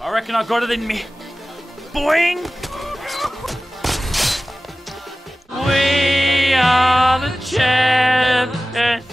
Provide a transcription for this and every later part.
I reckon I got it in me. Boing! We are the champions.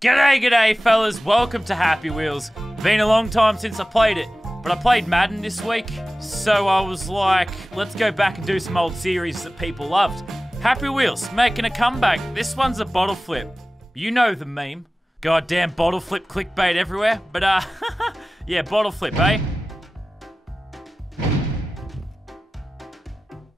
G'day, g'day, fellas. Welcome to Happy Wheels. Been a long time since I played it, but I played Madden this week, so I was like, let's go back and do some old series that people loved. Happy Wheels, making a comeback. This one's a bottle flip. You know the meme. Goddamn bottle flip clickbait everywhere. But, uh, yeah, bottle flip, eh?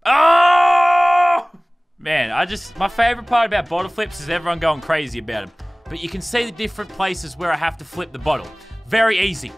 Oh! Man, I just, my favorite part about bottle flips is everyone going crazy about them. But you can see the different places where I have to flip the bottle. Very easy.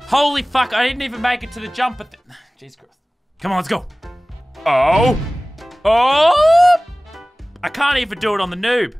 Holy fuck, I didn't even make it to the jump at the... Jesus Christ. Come on, let's go. Oh. Oh! I can't even do it on the noob.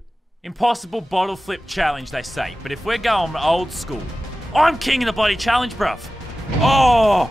Impossible bottle flip challenge, they say. But if we're going old school, I'm king of the bloody challenge, bruv. Oh!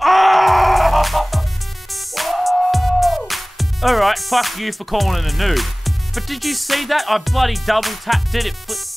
Oh! Alright, fuck you for calling it a noob. But did you see that? I bloody double tapped it. It flipped.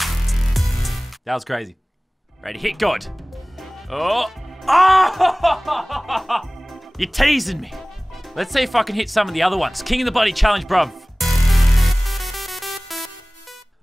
That was crazy. Ready, hit God. Oh! Oh! You're teasing me. Let's see if I can hit some of the other ones. King of the bloody challenge, bruv.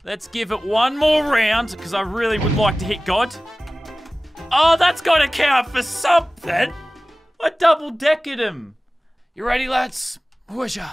Let's give it one more round, because I really would like to hit God. Oh, that's got to count for something. I double-decked him. You ready, lads? Who's ya?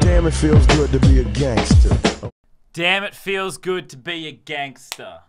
Damn, it feels good to be a gangster. Damn, it feels good to be a gangster.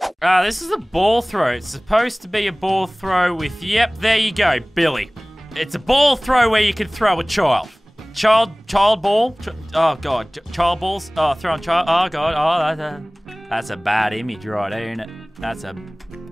Ah, uh, this is a ball throw. It's supposed to be a ball throw with, yep, there you go, Billy. It's a ball throw where you can throw a child. Child, child ball? Ch oh, God. Ch child balls? Oh, throwing child. Oh, God. Oh, that's a, that's a bad image right there, isn't it? That's a...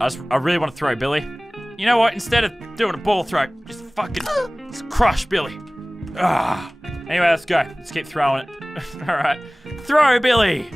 I, just, I really want to throw Billy. You know what? Instead of doing a ball throw, just fucking just crush Billy. Ah. Anyway, let's go. Let's keep throwing it. All right. Throw Billy.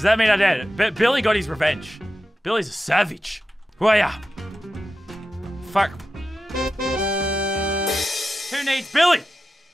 Does that mean I did? B Billy got his revenge. Billy's a savage. Who are ya? Fuck. Who needs Billy?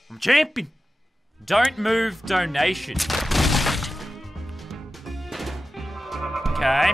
I'm champion. Don't move donation. Okay.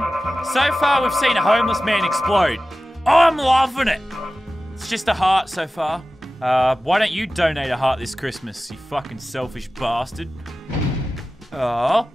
So far, we've seen a homeless man explode. I'm loving it. It's just a heart so far. Uh, why don't you donate a heart this Christmas, you fucking selfish bastard? Oh.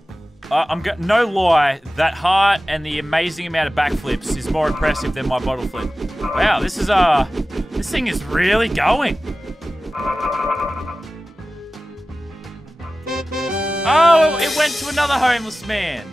Uh, I'm no lie, that heart and the amazing amount of backflips is more impressive than my bottle flip. Wow, this is, uh, this thing is really going. Oh, it went to another homeless man.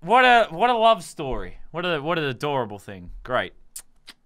What a what a love story. What a what an adorable thing. Great.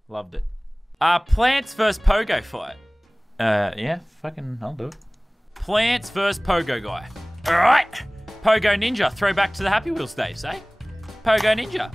Loved it. Uh Plants vs Pogo fight. Uh yeah, fucking I'll do it. Plants vs Pogo guy. Alright. Pogo Ninja, throwback to the Happy Wheels days, eh? Pogo Ninja.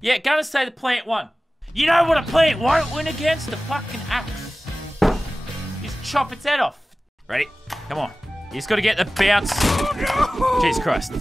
Yeah, gonna say the plant won. You know what a plant won't win against? The fucking axe. Just chop its head off. Ready? Come on. You just gotta get the bounce. Jesus Christ.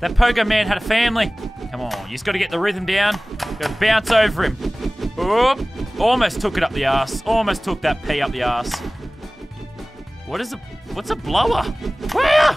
That Pogo man had a family. Come on, you just gotta get the rhythm down. Gotta bounce over him. Oop. Almost took it up the ass. Almost took that pee up the ass. What is a, what's a blower? Where?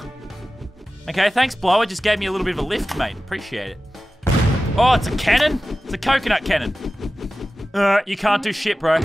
Okay, thanks blower. Just gave me a little bit of a lift, mate. Appreciate it. Oh, it's a cannon? It's a coconut cannon. Uh, you can't do shit, bro.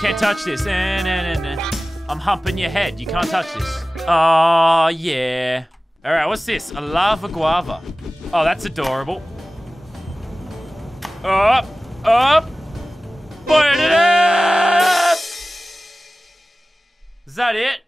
Can't touch this. Nah, nah, nah. I'm humping your head. You can't touch this. Oh, yeah. All right, what's this? A lava guava. Oh, that's adorable. Up, up. Put it up. Is that it?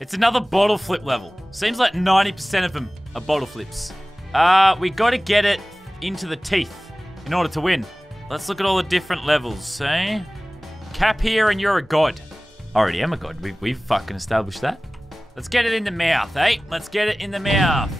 It's another bottle flip level. Seems like 90% of them are bottle flips. Uh, we gotta get it into the teeth in order to win. Let's look at all the different levels, eh? Cap here and you're a god. Already am a god. We, we've fucking established that. Let's get it in the mouth, eh? Let's get it in the mouth.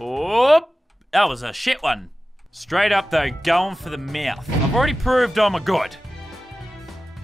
Oop. That was a shit one. Straight up, though, going for the mouth. I've already proved I'm a god.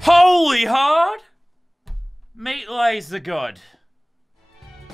Holy hard! Meat laser god.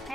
Oh,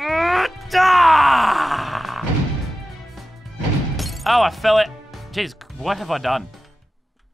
I fell it. Jeez, what have I done?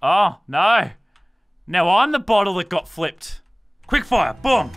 Oh, no. Now I'm the bottle that got flipped. Quick fire. Boom.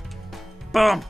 Boom.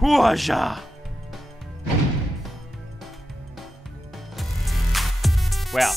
Whoosha. Wow.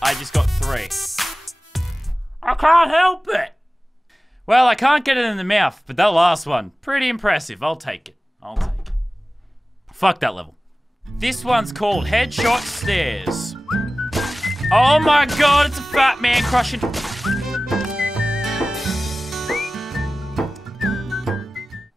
I just got three. I can't help it. Well, I can't get it in the mouth, but that last one, pretty impressive. I'll take it. I'll take it. Fuck that level. This one's called Headshot Stairs. Oh my god, it's a fat man crushing.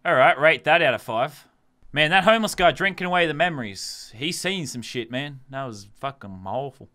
Alright, rate that out of five. Man, that homeless guy drinking away the memories. He's seen some shit, man. That was fucking awful.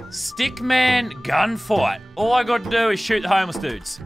Stickman gunfight. All I got to do is shoot the homeless dudes.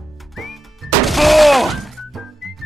Oh!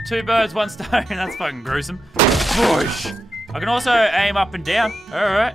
Two birds, one stone. That's fucking gruesome. Bush. I can also aim up and down. Alright.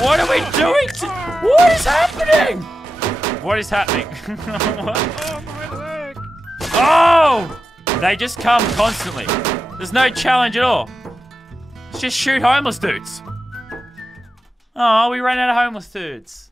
What are we doing? What is happening? What is happening? what? Oh, my leg. Oh! They just come constantly. There's no challenge at all. Let's just shoot homeless dudes. Oh, we ran out of homeless dudes.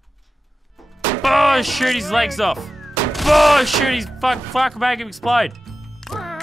Oh, shoot his legs off. Oh, shoot his fuck, fuck, make him explode.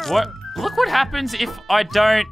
What? Look what happens if I don't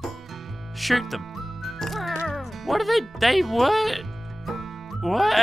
shoot them. What are they? They what? What?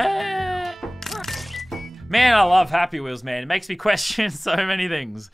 Man, I love Happy Wheels, man. It makes me question so many things.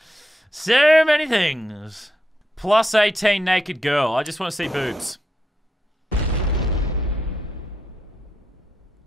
So many things. Plus 18 naked girl. I just want to see boobs.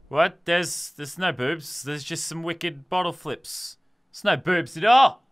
What? There's there's no boobs. There's just some wicked bottle flips. There's no boobs at all.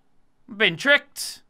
I've been tricked.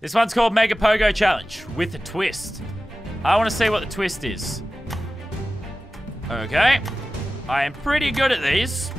This one's called Mega Pogo Challenge with a twist. I want to see what the twist is. Okay. I am pretty good at these,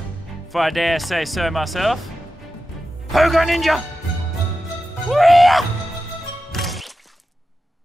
if I dare say so myself. Pogo Ninja!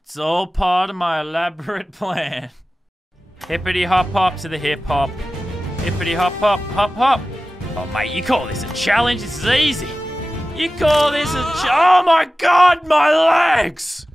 It's all part of my elaborate plan. Hippity hop hop to the hip hop. Hippity hop hop hop hop. Oh mate, you call this a challenge? This is easy. You call this a Oh my god, my legs!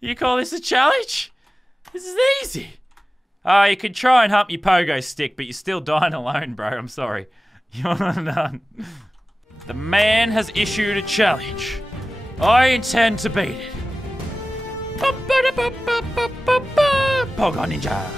You call this a challenge? This is easy. Oh, you could try and hump your pogo stick, but you're still dying alone, bro. I'm sorry. You're done. The man has issued a challenge. I intend to beat it. Pogo Ninja.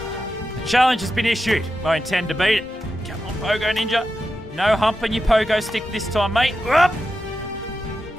The challenge has been issued. I intend to beat it. Come on, Pogo Ninja. No humping your pogo stick this time, mate.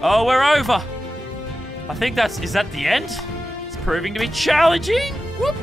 Oh, we're over. I think that's, is that the end? It's proving to be challenging. Whoop.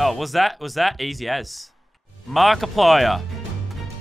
Oh, was that, was that easy as? Markiplier.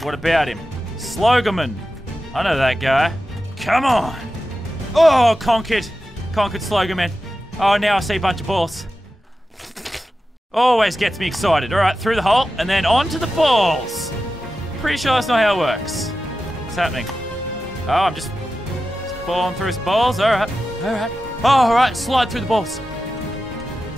What about him? Slogoman. I know that guy. Come on. Oh, conquered. Conquered Slogoman. Oh, now I see a bunch of balls. Always gets me excited. All right, through the hole and then onto the balls. Pretty sure that's not how it works. What's happening? Oh, I'm just, just falling through his balls. All right, all right. Oh, all right, slide through the balls.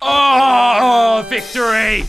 Oh, victory!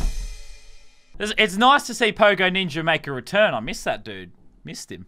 It's, nice to see Pogo Ninja make a return. I missed that dude. Missed him.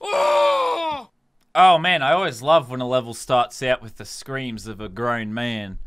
Oh! oh man, I always love when a level starts out with the screams of a grown man.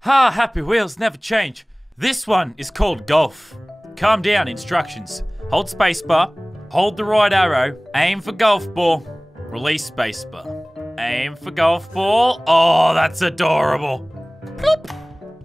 Ha, happy wheels never change. This one is called golf. Calm down, instructions. Hold spacebar, hold the right arrow, aim for golf ball, release spacebar. Aim for golf ball. Oh, that's adorable. Plop.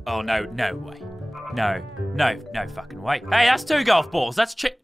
Oh, no, no way. No, no, no fucking way. Hey, that's two golf balls. That's chi-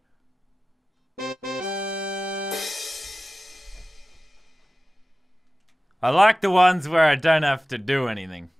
I like the ones where I don't have to do anything.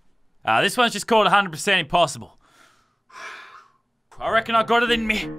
Uh, this one's just called 100% impossible. I reckon I got it in me.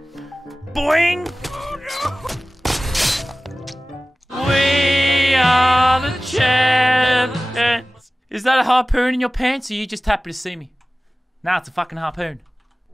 Boing! Oh, no. We are the champions. Is that a harpoon in your pants or you just happy to see me? Nah, it's a fucking harpoon.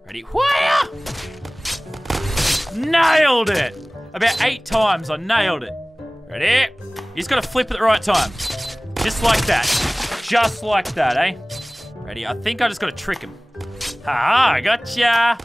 Ready? Wham! Nailed it! About eight times I nailed it. Ready? You just gotta flip at the right time. Just like that. Just like that, eh? Ready? I think I just gotta trick him. Ha! Gotcha!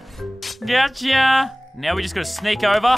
Gotcha! Now we just gotta sneak over.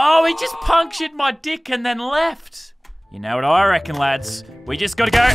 Oh, he just punctured my dick and then left. You know what I reckon, lads? We just gotta go.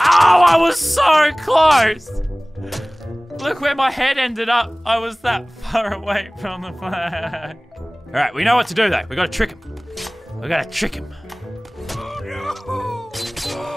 Oh, I was so close! Look where my head ended up. I was that far away from the flag. All right, we know what to do though. We gotta trick him. We gotta trick him.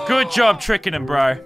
Good job tricking him, bro.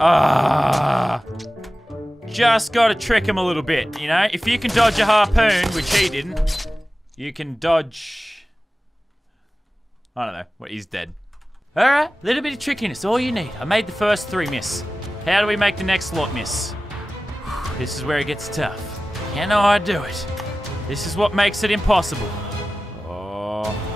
Ah. Just gotta trick him a little bit, you know? If you can dodge a harpoon, which he didn't, you can dodge... I don't know. Well, he's dead. Alright, little bit of trickiness, all you need. I made the first three miss. How do we make the next lot miss? This is where it gets tough. Can I do it? This is what makes it impossible. Oh.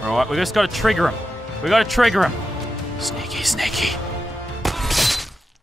Alright, we just gotta trigger him. We gotta trigger him. Sneaky, sneaky.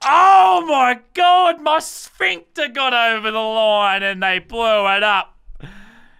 Oh my god, my sphincter got over the line and they blew it up.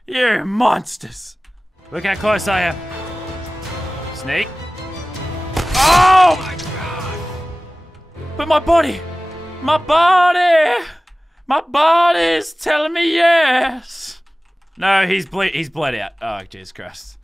You monsters. Look how close I am. Sneak. Oh! my god! But my body, my body, my body's telling me yes. No, he's ble he's bled out. Oh, Jesus Christ.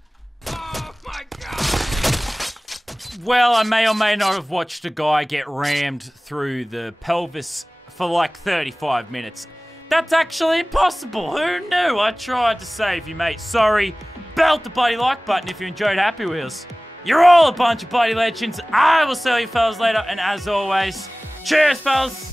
Well, I may or may not have watched a guy get rammed through the pelvis for like 35 minutes. That's actually impossible. Who knew? I tried to save you, mate. Sorry. Belt the bloody like button if you enjoyed Happy Wheels. You're all a bunch of bloody legends. I will see you fellas later, and as always, cheers, fellas.